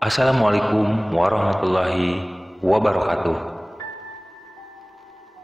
Assalamualaikum warahmatullahi wabarakatuh.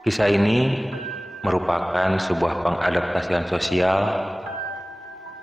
Kisah ini merupakan sebuah pengadaptasian sosial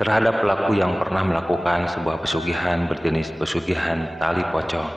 terhadap pelaku yang pernah melakukan sebuah pesugihan berjenis pesugihan tali pocong.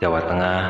Jawa Tengah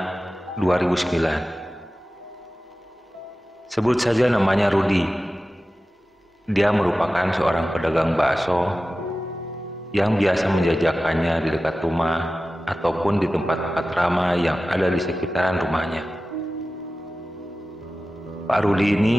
2009. Sebut saja namanya Rudi. Dia merupakan seorang pedagang bakso yang biasa menjajakannya di dekat rumah ataupun di tempat-tempat ramai yang ada di sekitaran rumahnya. Pak Rudi ini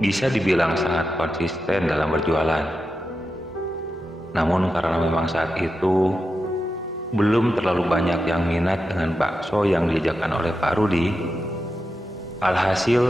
bisa dibilang sangat konsisten dalam berjualan. Namun karena memang saat itu belum terlalu banyak yang minat dengan bakso yang dijajakan oleh Pak Rudi, alhasil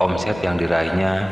omset yang diraihnya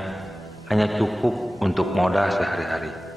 hanya cukup untuk modal sehari-hari.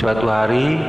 Suatu hari,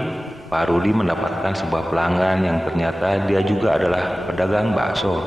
Pak Rudi mendapatkan sebuah pelanggan yang ternyata dia juga adalah pedagang bakso.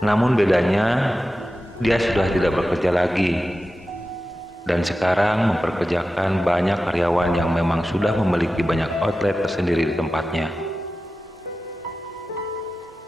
Namun bedanya, dia sudah tidak bekerja lagi dan sekarang memperkerjakan banyak karyawan yang memang sudah memiliki banyak outlet tersendiri di tempatnya.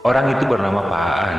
Orang itu bernama Pak Aan.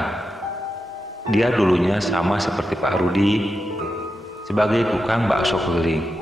Dia dulunya sama seperti Pak Rudi sebagai tukang bakso keliling.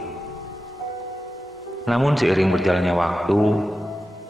Namun seiring berjalannya waktu,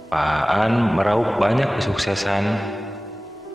Pak An meraup banyak kesuksesan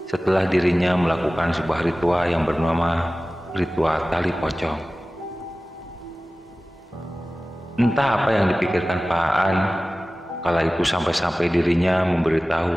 setelah dirinya melakukan sebuah ritual yang bernama ritual tali pocong. Entah apa yang dipikirkan Pak An kala itu sampai-sampai dirinya memberitahu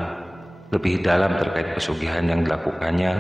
lebih dalam terkait pesugihan yang dilakukannya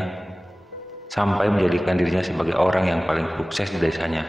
sampai menjadikan dirinya sebagai orang yang paling sukses di desanya.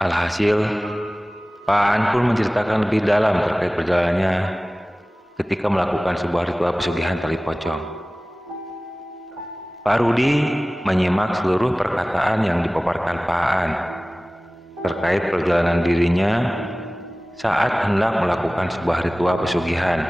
Alhasil, An pun menceritakan lebih dalam terkait perjalanannya ketika melakukan sebuah ritual pesugihan tali pocong. Pak Rudi menyimak seluruh perkataan yang dipaparkan Pak An terkait perjalanan dirinya saat hendak melakukan sebuah ritual pesugihan.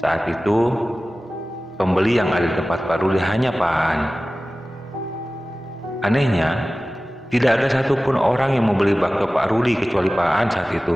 Saat itu, pembeli yang ada di tempat Pak Rudi hanya Pak An. Anehnya, tidak ada satupun orang yang membeli bakso Pak Rudi kecuali Pak An saat itu.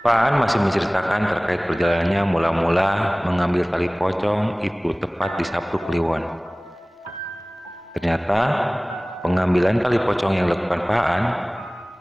Pak An masih menceritakan terkait perjalanannya mula-mula mengambil tali pocong itu tepat di Sabtu Kliwon. Ternyata pengambilan tali pocong yang dilakukan Pak An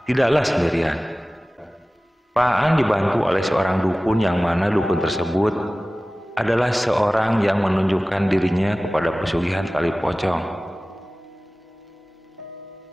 tidaklah sendirian. Pak An dibantu oleh seorang dukun yang mana dukun tersebut adalah seorang yang menunjukkan dirinya kepada pesugihan tali pocong.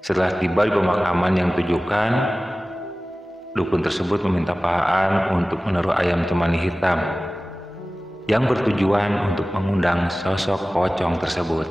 Setelah tiba di pemakaman yang tujukan, dukun tersebut meminta Pak untuk menaruh ayam cemani hitam yang bertujuan untuk mengundang sosok pocong tersebut.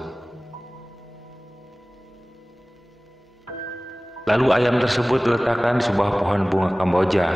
Lalu ayam tersebut diletakkan di sebuah pohon bunga kamboja.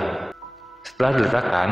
Setelah diletakkan,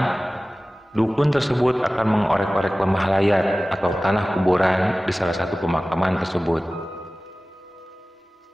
dukun tersebut akan mengorek-orek lemah layar atau tanah kuburan di salah satu pemakaman tersebut.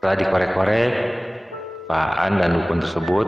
Setelah dikorek-korek, Pak An dan dukun tersebut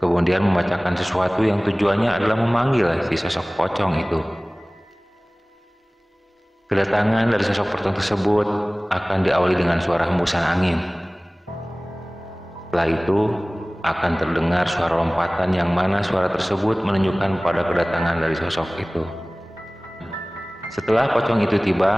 kemudian membacakan sesuatu yang tujuannya adalah memanggil si sosok pocong itu. Kedatangan dari sosok pocong tersebut akan diawali dengan suara hembusan angin. Setelah itu akan terdengar suara lompatan yang mana suara tersebut menunjukkan pada kedatangan dari sosok itu. Setelah pocong itu tiba,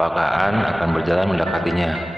Pak Aan akan berjalan mendekatinya.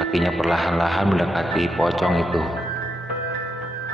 Kakinya perlahan-lahan mendekati pocong itu.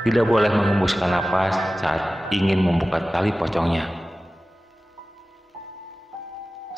Tidak boleh mengembuskan napas saat ingin membuka tali pocongnya.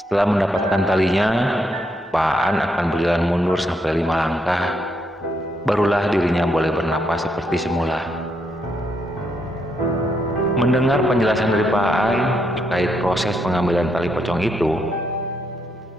Setelah mendapatkan talinya, Pak An akan berjalan mundur sampai lima langkah. Barulah dirinya boleh bernapas seperti semula. Mendengar penjelasan dari Pak An terkait proses pengambilan tali pocong itu,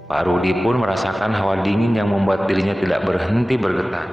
Pak Rudi pun merasakan hawa dingin yang membuat dirinya tidak berhenti bergetar.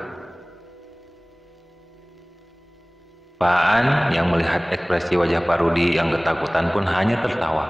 Pak An yang melihat ekspresi wajah Pak Rudi yang ketakutan pun hanya tertawa.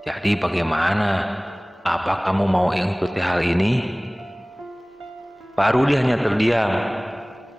Jadi bagaimana? Apa kamu mau mengikuti hal ini? Pak Rudi hanya terdiam.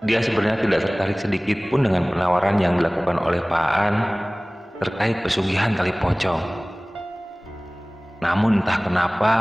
Dia sebenarnya tidak tertarik sedikit pun dengan penawaran yang dilakukan oleh Pak An terkait pesugihan tali pocong. Namun entah kenapa,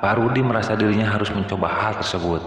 Pak Rudi merasa dirinya harus mencoba hal tersebut.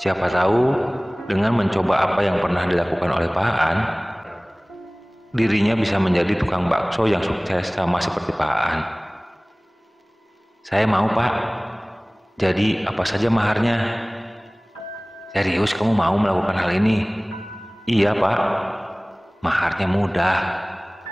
Siapa tahu dengan mencoba apa yang pernah dilakukan oleh Pak Aan, dirinya bisa menjadi tukang bakso yang sukses sama seperti Pak Aan. Saya mau Pak, jadi apa saja maharnya? Serius kamu mau melakukan hal ini? Iya Pak, maharnya mudah.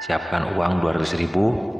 Siapkan uang 200 ribu,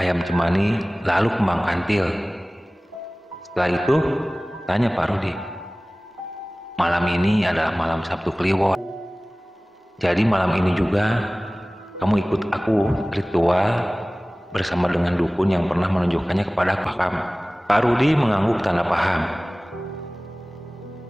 ayam cemani, lalu kembang kantil. Setelah itu, tanya Pak Rudi. Malam ini adalah malam Sabtu Kliwon. Jadi malam ini juga kamu ikut aku ritual bersama dengan dukun yang pernah menunjukkannya kepada Pak Pak Rudi mengangguk tanda paham.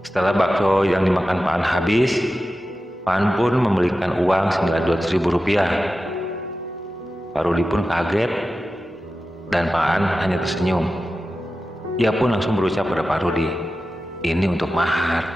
Setelah bakso yang dimakan Pak An habis, Pak An pun memberikan uang senilai 200 ribu rupiah. Pak Rudi pun kaget dan Pak An hanya tersenyum. Ia pun langsung berucap pada Pak Rudi, ini untuk mahar.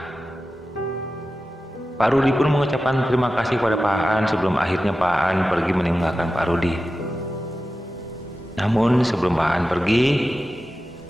Pak Rudi pun mengucapkan terima kasih kepada Pak An sebelum akhirnya Pak An pergi meninggalkan Pak Rudi. Namun sebelum Pak An pergi,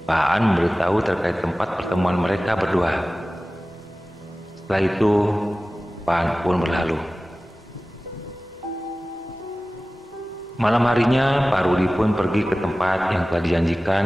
Pak An memberitahu terkait tempat pertemuan mereka berdua. Setelah itu, Pak An pun berlalu. Malam harinya, Pak Rudi pun pergi ke tempat yang telah dijanjikan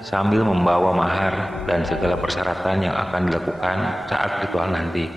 sambil membawa mahar dan segala persyaratan yang akan dilakukan saat ritual nanti.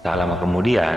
Tak lama kemudian,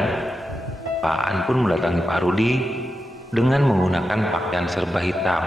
Pak An pun mendatangi Pak Rudi dengan menggunakan pakaian serba hitam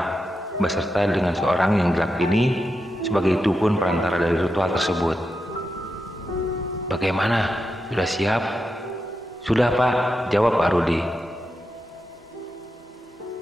beserta dengan seorang yang ini sebagai dukun perantara dari ritual tersebut. Bagaimana? Sudah siap? Sudah Pak, jawab Pak Rudi.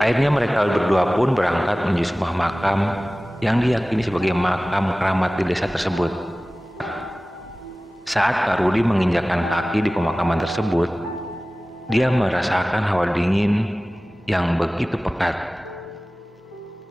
Akhirnya mereka berdua pun berangkat menuju sebuah makam yang diyakini sebagai makam keramat di desa tersebut. Saat Pak Rudi menginjakkan kaki di pemakaman tersebut, dia merasakan hawa dingin yang begitu pekat.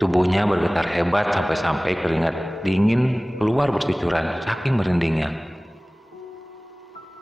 Tubuhnya bergetar hebat sampai-sampai keringat dingin keluar bercucuran saking merindingnya.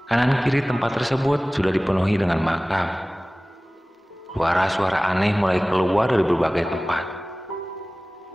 Kanan kiri tempat tersebut sudah dipenuhi dengan makam. Suara-suara aneh mulai keluar dari berbagai tempat.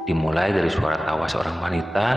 Dimulai dari suara tawa seorang wanita,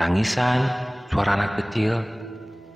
tangisan, suara anak kecil,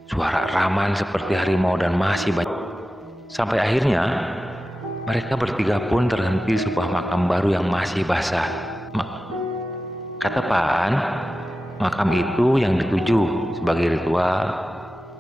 Suara raman seperti harimau dan masih banyak. Sampai akhirnya mereka bertiga pun terhenti sebuah makam baru yang masih basah. Kata Paan, makam itu yang dituju sebagai ritual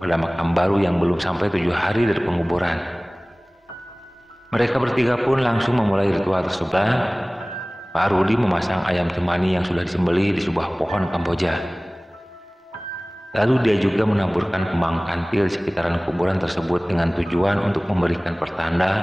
pada makam baru yang belum sampai tujuh hari dari penguburan. Mereka bertiga pun langsung memulai ritual tersebut. Pak Rudi memasang ayam cemani yang sudah disembelih di sebuah pohon Kamboja. Lalu dia juga menaburkan kembang kantil sekitaran kuburan tersebut dengan tujuan untuk memberikan pertanda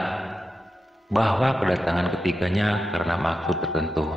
bahwa kedatangan ketiganya karena maksud tertentu.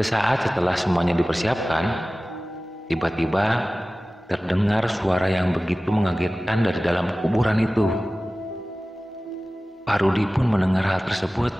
Sesaat setelah semuanya dipersiapkan, tiba-tiba terdengar suara yang begitu mengagetkan dari dalam kuburan itu. Pak Rudi pun mendengar hal tersebut,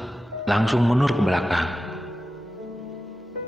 langsung mundur ke belakang.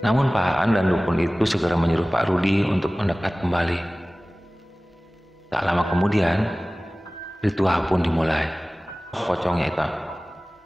Namun Pak Aan dan dukun itu segera menyuruh Pak Rudi untuk mendekat kembali. Tak lama kemudian, ritual pun dimulai. Pocongnya itu.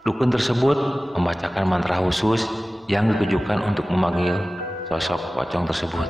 Dukun tersebut membacakan mantra khusus yang ditujukan untuk memanggil sosok pocong tersebut.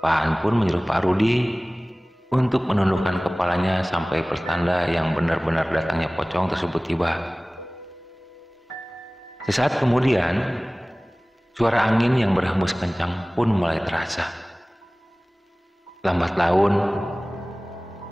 Pak An pun menyuruh Pak Rudi untuk menundukkan kepalanya sampai pertanda yang benar-benar datangnya pocong tersebut tiba. Sesaat kemudian, Suara angin yang berhembus kencang pun mulai terasa. Lambat laun,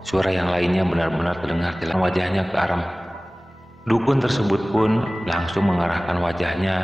suara yang lainnya benar-benar terdengar jelas wajahnya ke arah dukun tersebut pun langsung mengarahkan wajahnya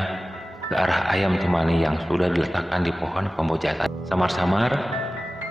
ke arah ayam cemani yang sudah diletakkan di pohon pembojatan. Samar-samar,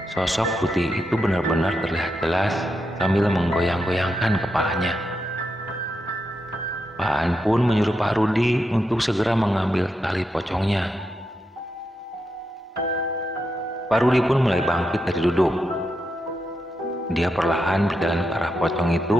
sosok putih itu benar-benar terlihat jelas sambil menggoyang-goyangkan kepalanya. Pak An pun menyuruh Pak Rudi untuk segera mengambil tali pocongnya. Pak Rudi pun mulai bangkit dari duduk. Dia perlahan berjalan ke arah pocong itu,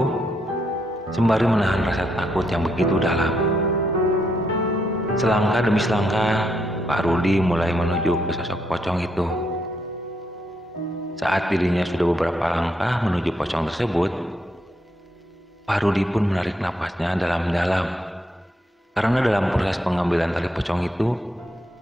sembari menahan rasa takut yang begitu dalam. Selangkah demi selangkah, Pak Rudi mulai menuju ke sosok pocong itu. Saat dirinya sudah beberapa langkah menuju pocong tersebut, Pak Rudi pun menarik napasnya dalam-dalam. Karena dalam proses pengambilan tali pocong itu,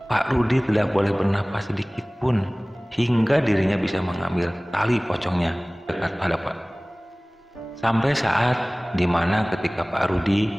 Pak Rudi tidak boleh bernapas sedikit pun hingga dirinya bisa mengambil tali pocongnya dekat hadapan. Sampai saat di mana ketika Pak Rudi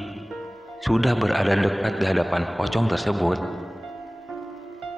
sudah berada dekat di hadapan pocong tersebut,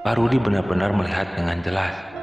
Pak Rudi benar-benar melihat dengan jelas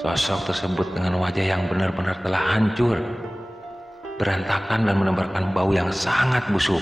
sosok tersebut dengan wajah yang benar-benar telah hancur, berantakan dan menebarkan bau yang sangat busuk.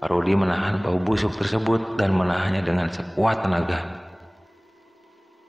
Pak Rudi menahan bau busuk tersebut dan menahannya dengan sekuat tenaga.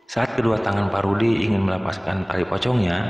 Saat kedua tangan Pak Rudi ingin melepaskan tali pocongnya,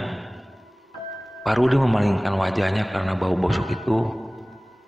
Pak Rudi memalingkan wajahnya karena bau busuk itu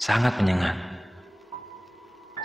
sangat menyengat.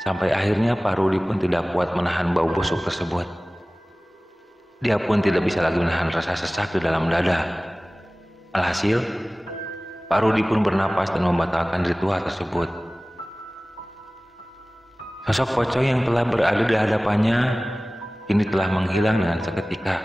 Sampai akhirnya Pak Rudi pun tidak kuat menahan bau busuk tersebut. Dia pun tidak bisa lagi menahan rasa sesak di dalam dada. Alhasil, Pak Rudi pun bernapas dan membatalkan ritual tersebut. Sosok pocong yang telah berada di hadapannya kini telah menghilang dengan seketika.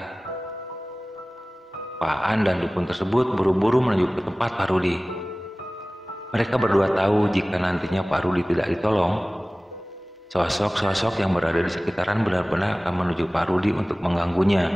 Pak An dan dukun tersebut buru-buru menuju ke tempat Pak Rudi. Mereka berdua tahu jika nantinya Pak Rudi tidak ditolong, sosok-sosok yang berada di sekitaran benar-benar akan menuju Pak Rudi untuk mengganggunya.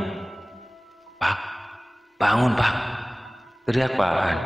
Pak, bangun Pak, teriak Pak An.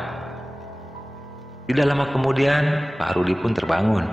Tidak lama kemudian, Pak Rudi pun terbangun.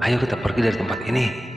Ayo kita pergi dari tempat ini,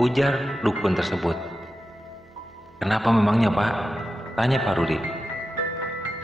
Ujar dukun tersebut. Kenapa memangnya pak? Tanya Pak Rudi.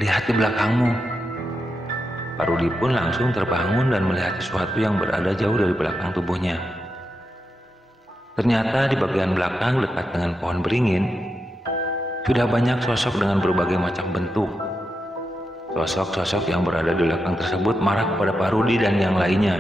Lihat di belakangmu. Pak Rudi pun langsung terbangun dan melihat sesuatu yang berada jauh dari belakang tubuhnya. Ternyata di bagian belakang dekat dengan pohon beringin, sudah banyak sosok dengan berbagai macam bentuk. Sosok-sosok yang berada di belakang tersebut marah kepada Pak Rudi dan yang lainnya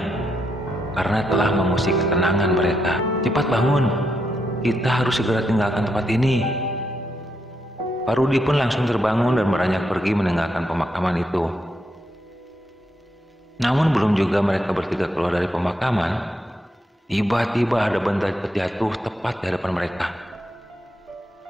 karena telah mengusik ketenangan mereka. Cepat bangun, kita harus segera tinggalkan tempat ini. Pak Rudi pun langsung terbangun dan beranjak pergi meninggalkan pemakaman itu. Namun belum juga mereka bertiga keluar dari pemakaman, tiba-tiba ada benda terjatuh tepat di hadapan mereka.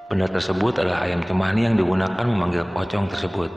Benda tersebut adalah ayam cemani yang digunakan memanggil pocong tersebut.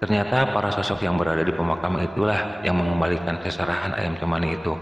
Ternyata para sosok yang berada di pemakaman itulah yang mengembalikan keserahan ayam cemani itu.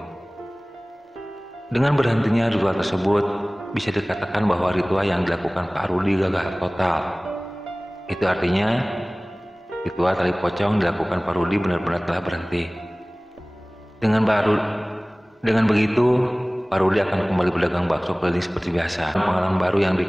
Dengan berhentinya ritual tersebut, bisa dikatakan bahwa ritual yang dilakukan Pak Rudi gagal total. Itu artinya, ritual tali pocong dilakukan Pak benar-benar telah berhenti. Dengan baru, dengan begitu, Pak Rudi akan kembali berdagang bakso keliling seperti biasa. Pengalaman baru yang di,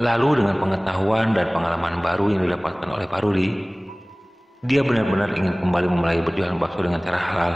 lalu dengan pengetahuan dan pengalaman baru yang didapatkan oleh Pak Rudi, dia benar-benar ingin kembali memulai berjualan bakso dengan cara halal.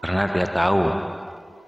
Karena dia tahu,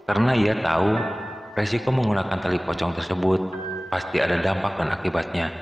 karena ia tahu resiko menggunakan tali pocong tersebut pasti ada dampak dan akibatnya.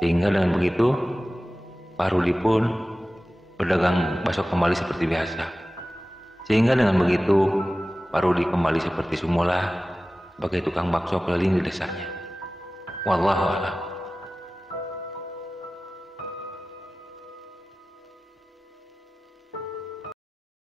Sehingga dengan begitu, Pak Rudi pun berdagang bakso kembali seperti biasa. Sehingga dengan begitu, Pak Rudi kembali seperti semula sebagai tukang bakso keliling di desanya. Wallahu a'lam.